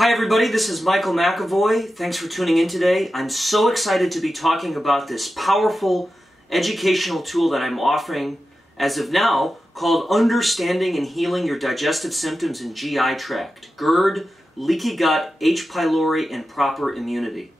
Hi everybody, this is Michael McEvoy. Thanks for tuning in today. I'm so excited to be talking about this powerful educational tool that I'm offering as of now called Understanding and Healing Your Digestive Symptoms in GI Tract, GERD, leaky gut, H. pylori, and proper immunity.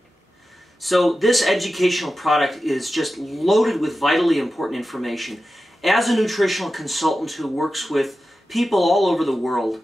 So this educational product is just loaded with vitally important information. As a nutritional consultant who works with people all over the world,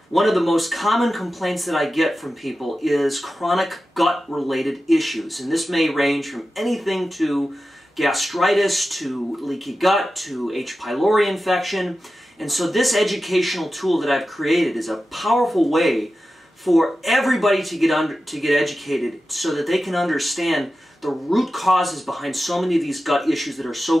one of the most common complaints that I get from people is chronic gut related issues. And this may range from anything to gastritis to leaky gut to H. pylori infection. And so this educational tool that I've created is a powerful way for everybody to get under to get educated so that they can understand the root causes behind so many of these gut issues that are so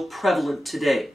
prevalent today.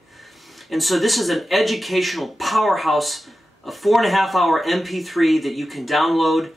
And so this is an educational powerhouse, a four and a half hour MP3 that you can download.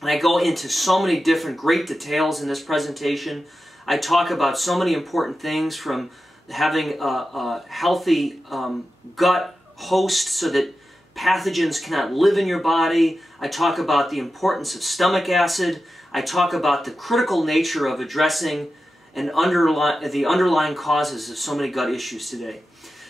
And I go into so many different great details in this presentation. I talk about so many important things from having a, a healthy um, gut host so that pathogens cannot live in your body. I talk about the importance of stomach acid. I talk about the critical nature of addressing and underli the underlying causes of so many gut issues today.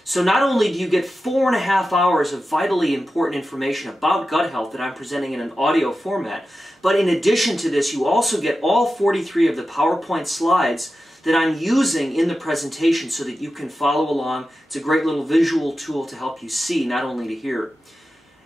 So not only do you get four and a half hours of vitally important information about gut health that I'm presenting in an audio format, but in addition to this, you also get all 43 of the PowerPoint slides that I'm using in the presentation so that you can follow along. It's a great little visual tool to help you see, not only to hear.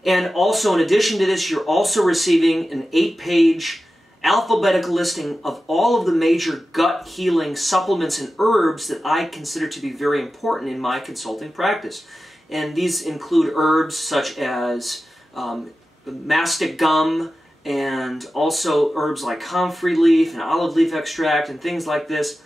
And also, in addition to this, you're also receiving an eight-page alphabetical listing of all of the major gut healing supplements and herbs that I consider to be very important in my consulting practice. And these include herbs such as um, mastic gum, and also herbs like comfrey leaf and olive leaf extract and things like this.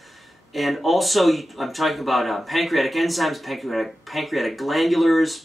And also, I'm talking about uh, pancreatic enzymes, pancreatic, pancreatic glandulars,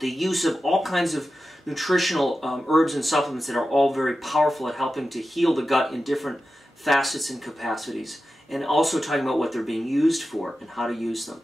the use of all kinds of nutritional um, herbs and supplements that are all very powerful at helping to heal the gut in different facets and capacities. And also talking about what they're being used for and how to use them.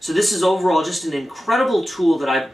So this is overall just an incredible tool that I've,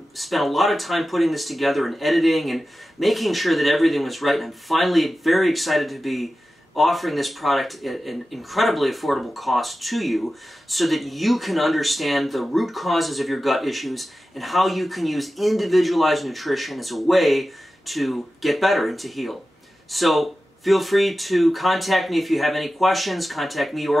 spent a lot of time putting this together and editing and making sure that everything was right. And I'm finally very excited to be offering this product at an incredibly affordable cost to you so that you can understand the root causes of your gut issues and how you can use individualized nutrition as a way to get better and to heal. So feel free to contact me if you have any questions. Contact me or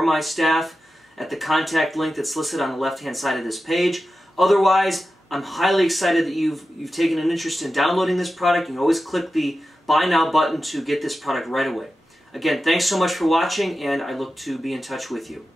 my staff at the contact link that's listed on the left-hand side of this page. Otherwise, I'm highly excited that you've, you've taken an interest in downloading this product. You can always click the Buy Now button to get this product right away. Again, thanks so much for watching, and I look to be in touch with you.